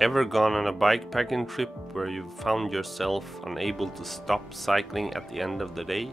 Ever gone on a bikepacking trip where you found yourself unable to stop cycling at the end of the day?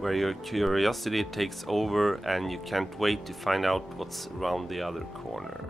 Where your curiosity takes over and you can't wait to find out what's around the other corner?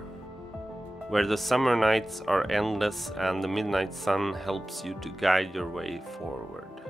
Where the summer nights are endless and the midnight sun helps you to guide your way forward?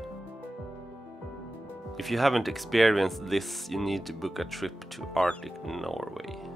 If you haven't experienced this, you need to book a trip to Arctic Norway.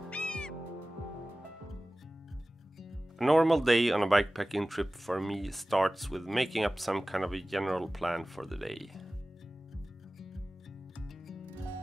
A normal day on a bikepacking trip for me starts with making up some kind of a general plan for the day.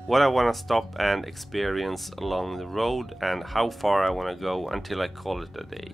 What I want to stop and experience along the road and how far I want to go until I call it a day.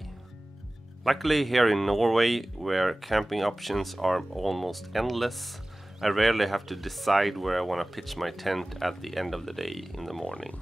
Luckily here in Norway, where camping options are almost endless, I rarely have to decide where I want to pitch my tent at the end of the day in the morning,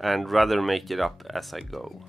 and rather make it up as I go.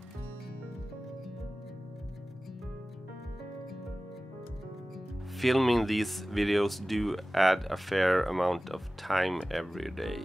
Filming these videos do add a fair amount of time every day.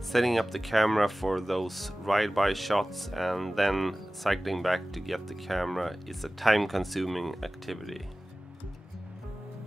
Setting up the camera for those ride-by shots and then cycling back to get the camera is a time-consuming activity.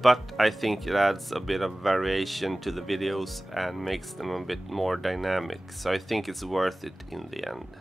But I think it adds a bit of variation to the videos and makes them a bit more dynamic, so I think it's worth it in the end.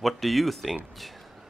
What do you think?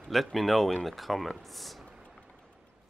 Let me know in the comments.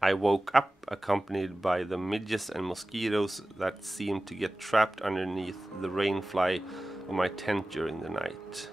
I woke up accompanied by the midges and mosquitoes that seemed to get trapped underneath the rainfly of my tent during the night.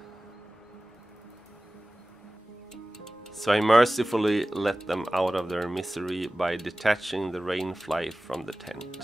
So I mercifully let them out of their misery by detaching the rainfly from the tent.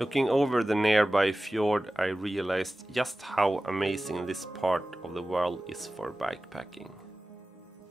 Looking over the nearby fjord I realized just how amazing this part of the world is for bikepacking.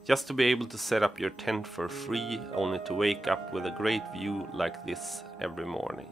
Just to be able to set up your tent for free, only to wake up with a great view like this every morning.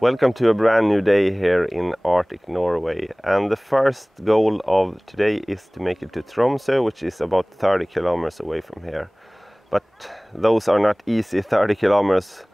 Welcome to a brand new day here in Arctic Norway and the first goal of today is to make it to Tromsø which is about 30 kilometers away from here. But those are not easy 30 kilometers.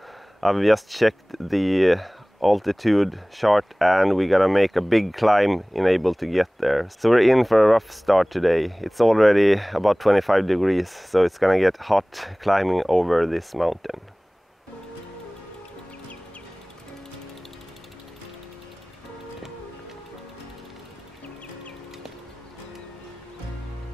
I've just checked the altitude chart and we gotta make a big climb in able to get there. So we're in for a rough start today. It's already about 25 degrees so it's gonna get hot climbing over this mountain.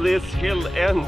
This hill end?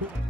Hello. It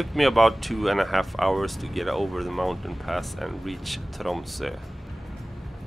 took me about two and a half hours to get over the mountain pass and reach Tromsø.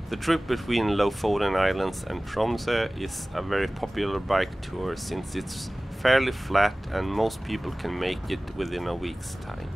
The trip between Lofoten Islands and Tromsø is a very popular bike tour since it's fairly flat and most people can make it within a week's time.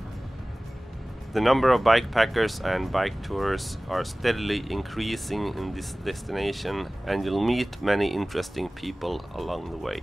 The number of bikepackers and bike tours are steadily increasing in this destination and you'll meet many interesting people along the way.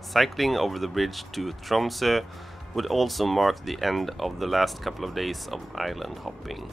Cycling over the bridge to Tromsø would also mark the end of the last couple of days of island hopping.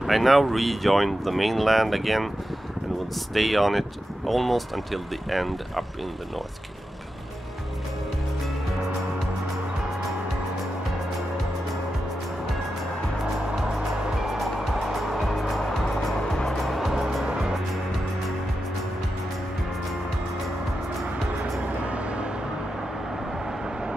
I now rejoined the mainland again and will stay on it almost until the end up in the North Cape.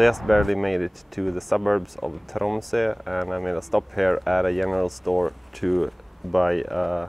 Just barely made it to the suburbs of Tromsø and I made a stop here at a general store to buy a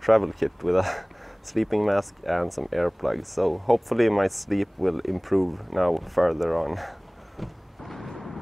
travel kit with a sleeping mask and some earplugs. So hopefully my sleep will improve now further on.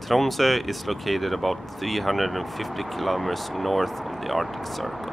Tromsø is located about 350 kilometers north of the Arctic Circle.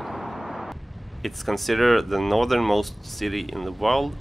It's considered the northernmost city in the world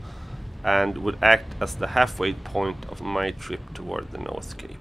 and would act as the halfway point of my trip toward the North Cape.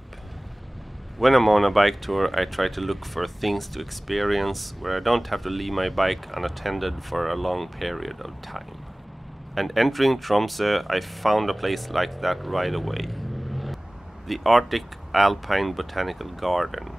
When I'm on a bike tour, I try to look for things to experience where I don't have to leave my bike unattended for a long period of time. And entering Tromsø, I found a place like that right away. The Arctic Alpine Botanical Garden.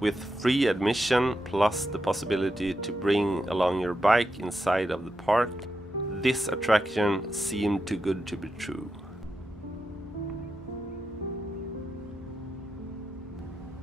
With free admission plus the possibility to bring along your bike inside of the park, this attraction seemed too good to be true.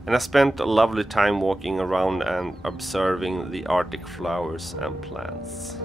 And I spent a lovely time walking around and observing the Arctic flowers and plants.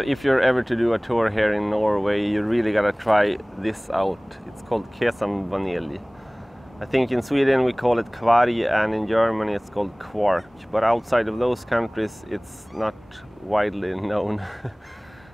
So if you're ever to do a tour here in Norway, you really gotta try this out. It's called Kesam Vanilj. I think in Sweden we call it kvarg and in Germany it's called quark. But outside of those countries it's not widely known.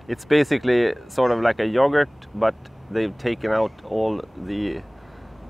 it's basically sort of like a yogurt, but they've taken out all the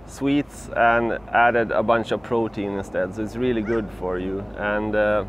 sweets and added a bunch of protein instead. So it's really good for you. And uh,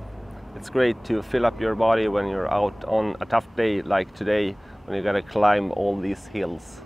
it's great to fill up your body when you're out on a tough day like today when you gotta climb all these hills.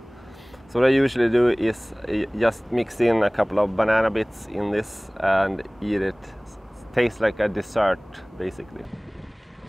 So what I usually do is uh, just mix in a couple of banana bits in this and eat it. it tastes like a dessert basically.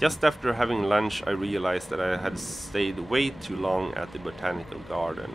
Just after having lunch I realized that I had stayed way too long at the botanical garden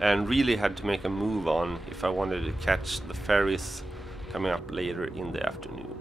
and really had to make a move on if I wanted to catch the ferries coming up later in the afternoon.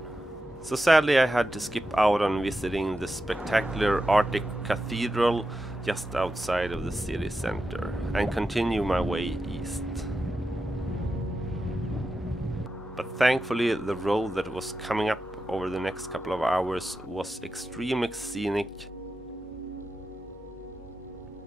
So sadly I had to skip out on visiting the spectacular Arctic Cathedral just outside of the city center and continue my way east. But thankfully the road that was coming up over the next couple of hours was extremely scenic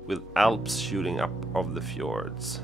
with Alps shooting up of the fjords.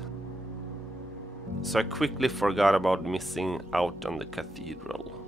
So I quickly forgot about missing out on the cathedral.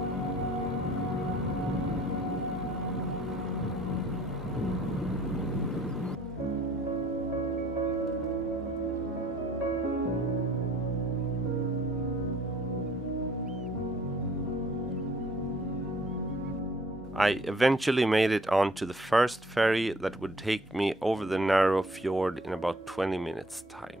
I eventually made it onto the first ferry that would take me over the narrow fjord in about 20 minutes time.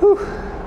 Whew.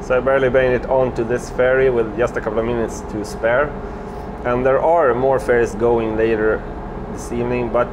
So I barely made it onto this ferry with just a couple of minutes to spare. And there are more ferries going later this evening, but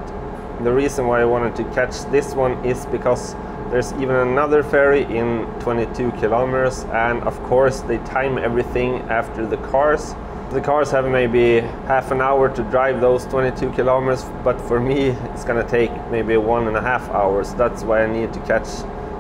the reason why I wanted to catch this one is because there's even another ferry in 22 kilometers, and of course, they time everything after the cars. The cars have maybe half an hour to drive those 22 kilometers, but for me, it's gonna take maybe one and a half hours. That's why I need to catch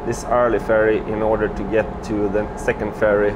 this early ferry in order to get to the second ferry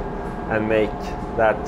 and make that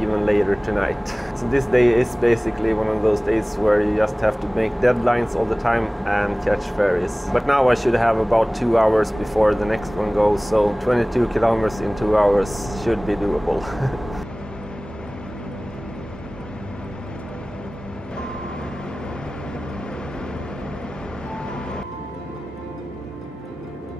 even later tonight. So this day is basically one of those days where you just have to make deadlines all the time and catch ferries. But now I should have about two hours before the next one goes, so 22 kilometers in two hours should be doable.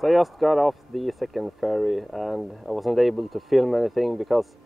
So I just got off the second ferry and I wasn't able to film anything because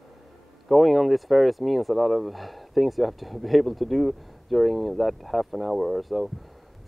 going on these ferries means a lot of things you have to be able to do during that half an hour or so.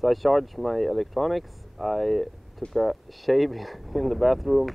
So I charged my electronics, I took a shave in the bathroom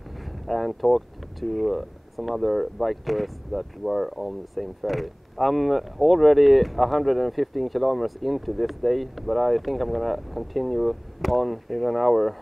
and talked to some other bike tourists that were on the same ferry. I'm already 115 kilometers into this day, but I think I'm gonna continue on in an hour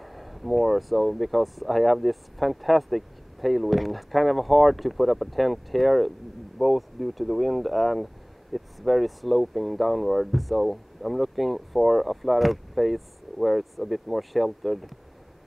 more so because I have this fantastic tailwind. It's kind of hard to put up a tent here, both due to the wind and it's very sloping downward. So I'm looking for a flatter place where it's a bit more sheltered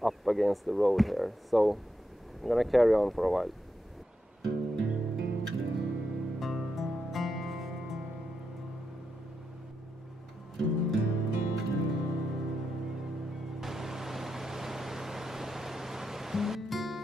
up against the road here. So I'm gonna carry on for a while.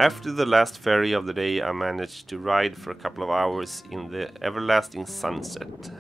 After the last ferry of the day, I managed to ride for a couple of hours in the everlasting sunset,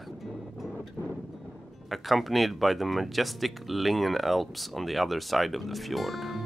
accompanied by the majestic Lyngen Alps on the other side of the fjord.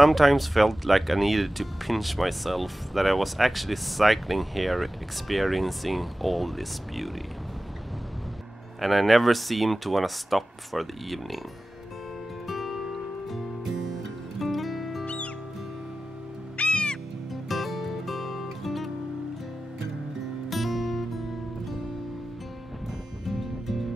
Sometimes felt like I needed to pinch myself that I was actually cycling here experiencing all this beauty. And I never seemed to want to stop for the evening.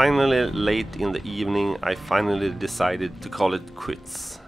Finally, late in the evening, I finally decided to call it quits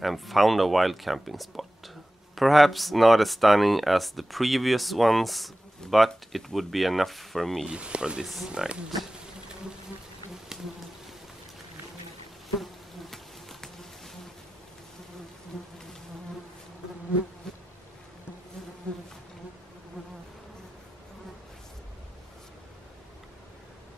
and found a wild camping spot. Perhaps not as stunning as the previous ones, but it would be enough for me for this night.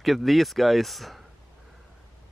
Look at these guys.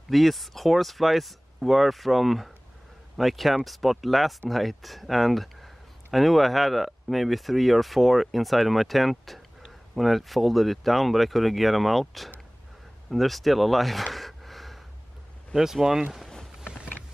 These horseflies were from my camp spot last night and I knew I had uh, maybe three or four inside of my tent when I folded it down but I couldn't get them out and they're still alive. There's one,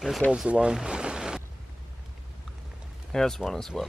there's also one, here's one as well.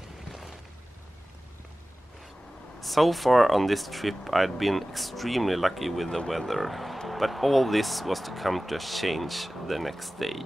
So far on this trip I'd been extremely lucky with the weather, but all this was to come to a change the next day.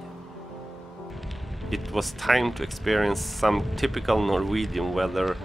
It was time to experience some typical Norwegian weather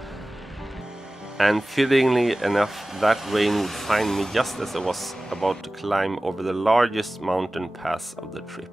and fittingly enough that rain would find me just as I was about to climb over the largest mountain pass of the trip.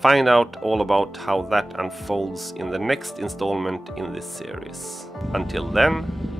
Find out all about how that unfolds in the next installment in this series. Until then,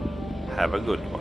have a good one.